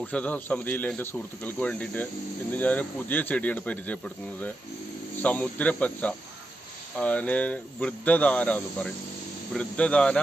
ഔഷധ സമിതിയിലെ എന്റെ സുഹൃത്തുക്കൾക്ക് വേണ്ടിയിട്ട് ഇന്ന് ഞാൻ പുതിയ ചെടിയാണ് പരിചയപ്പെടുത്തുന്നത്. സമുദ്രപ്പച്ച അതിന് വൃദ്ധധാര എന്ന് പറയും. വൃദ്ധധാര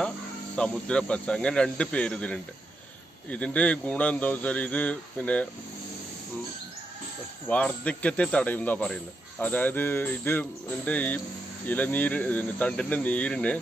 സമുദ്രപ്പച്ച അങ്ങനെ രണ്ട് പേര് ഇതിലുണ്ട്. ഇതിന്റെ ഗുണം എന്താ വെച്ചാൽ ഇത് പിന്നെ വാർദ്ധക്യത്തെ തടയും എന്നാണ് പറയുന്നത്. അതായത് ഇത് എന്റെ ഈ ഇലനീര് തണ്ടിന്റെ നീരിന്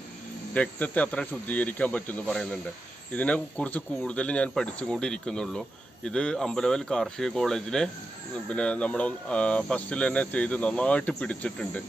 രക്തത്തെ അത്ര ശുദ്ധീകരിക്കാൻ പറ്റുമെന്ന് പറയുന്നുണ്ട്. ഇതിനെ കുറിച്ച് കൂടുതൽ ഞാൻ പഠിച്ചുകൊണ്ടിരിക്കുന്നുള്ളൂ. ഇത് അമ്പലവൽ കാർഷിക കോളേജിൽ പിന്നെ നമ്മൾ ഫസ്റ്റിൽ തന്നെ ചെയ്ത് നന്നായിട്ട് പിടിച്ചിട്ടുണ്ട്.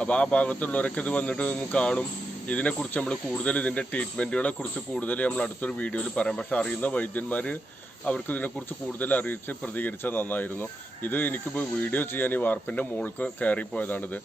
അപ്പോൾ ആ ഭാഗത്തുള്ളവരൊക്കെ ഇത് വന്നിട്ട് കാണും. ഇതിനെക്കുറിച്ച് നമ്മൾ കൂടുതൽ ഇതിന്റെ ട്രീറ്റ്മെന്റുകളെ കുറിച്ച് കൂടുതൽ നമ്മൾ അടുത്തൊരു വീഡിയോയിൽ പറയാം. പക്ഷേ അറിയുന്ന വൈദ്യന്മാർ അവർക്ക് ഇതിനെക്കുറിച്ച് കൂടുതൽ അറിയിച്ച് പ്രതികരിച്ചാൽ നന്നായിരുന്നു. ഇത് എനിക്കിപ്പോൾ വീഡിയോ ചെയ്യാൻ ഈ വാർപ്പിന്റെ മുകൾക്ക് കയറിപ്പോയതാണിത്.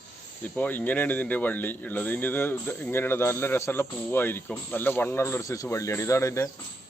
ഇപ്പോൾ ഇങ്ങനെയാണ് ഇതിന്റെ വള്ളി ഉള്ളത്. ഇനി ഇത് ഇങ്ങനെയാണ്. നല്ല രസമുള്ള പൂവായിരിക്കും. നല്ല വണ്ണുള്ള ഒരു സൈസ് വള്ളിയാണ്. ഇതാണ് ഇതിന്റെ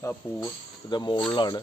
ആ പൂവ്. ഇത് മുകളിലാണ്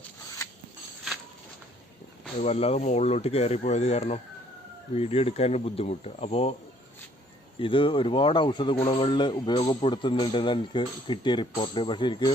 ഇത് വല്ലാതെ മുകളിലോട്ട് കയറിപ്പോയത് കാരണം വീഡിയോ എടുക്കാൻ ബുദ്ധിമുട്ട്. അപ്പോൾ ഇത് ഒരുപാട് ഔഷധ ഗുണങ്ങളിൽ ഉപയോഗപ്പെടുത്തുന്നുണ്ടെന്ന് എനിക്ക് കിട്ടിയ റിപ്പോർട്ട്. പക്ഷേ എനിക്ക്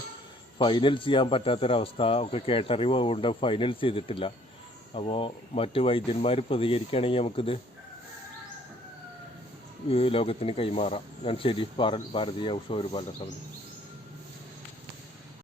ഫൈനൽ ചെയ്യാൻ പറ്റാത്തൊരവസ്ഥ ഒക്കെ കേട്ടറിവ് കൊണ്ട് ഫൈനൽ ചെയ്തിട്ടില്ല. അപ്പോൾ മറ്റ് വൈദ്യന്മാർ പ്രതികരിക്കുകയാണെങ്കിൽ നമുക്കിത് ഈ ലോകത്തിന് കൈമാറാം. ഞാൻ ശരി ഭാരതീയ ഔഷധ ഒരുപാട് സമിതി